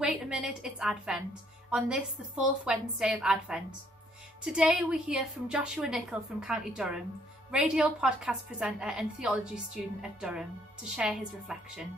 Wait a Minute, It's Advent on this, the fourth Wednesday of Advent. Today we hear from Joshua Nichol from County Durham, radio podcast presenter and theology student at Durham, to share his reflection.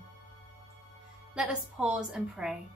Let us pause and pray.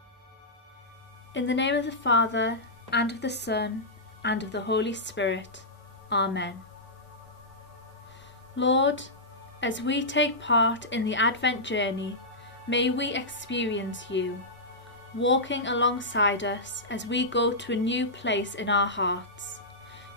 In the name of the Father, and of the Son, and of the Holy Spirit. Amen. Lord, as we take part in the Advent journey, may we experience you, walking alongside us as we go to a new place in our hearts,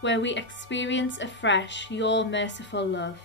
where we experience afresh your merciful love.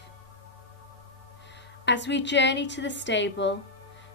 As we journey to the stable,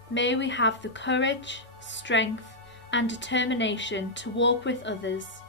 may we have the courage, strength, and determination to walk with others,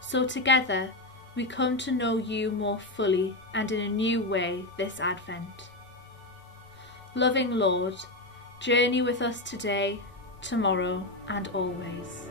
so together we come to know you more fully and in a new way this Advent. Loving Lord, journey with us today, tomorrow, and always.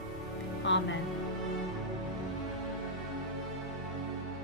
Amen.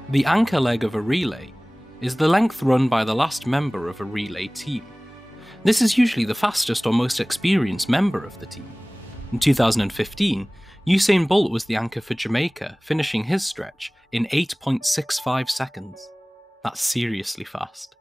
The anchor leg of a relay is the length run by the last member of a relay team. This is usually the fastest or most experienced member of the team. In 2015, Usain Bolt was the anchor for Jamaica, finishing his stretch in 8.65 seconds. That's seriously fast.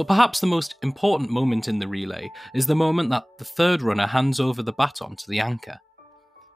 But perhaps the most important moment in the relay is the moment that the third runner hands over the baton to the anchor.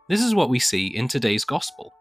This is what we see in today's Gospel.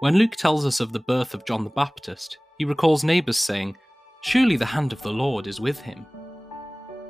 When Luke tells us of the birth of John the Baptist, he recalls neighbours saying, Surely the hand of the Lord is with him.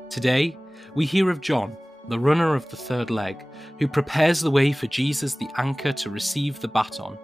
Today, we hear of John, the runner of the third leg, who prepares the way for Jesus the anchor to receive the baton.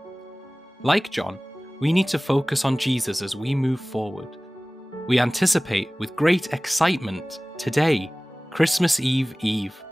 Like John, we need to focus on Jesus as we move forward. We anticipate with great excitement today, Christmas Eve Eve.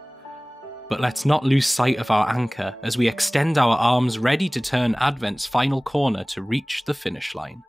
But let's not lose sight of our anchor as we extend our arms ready to turn Advent's final corner to reach the finish line.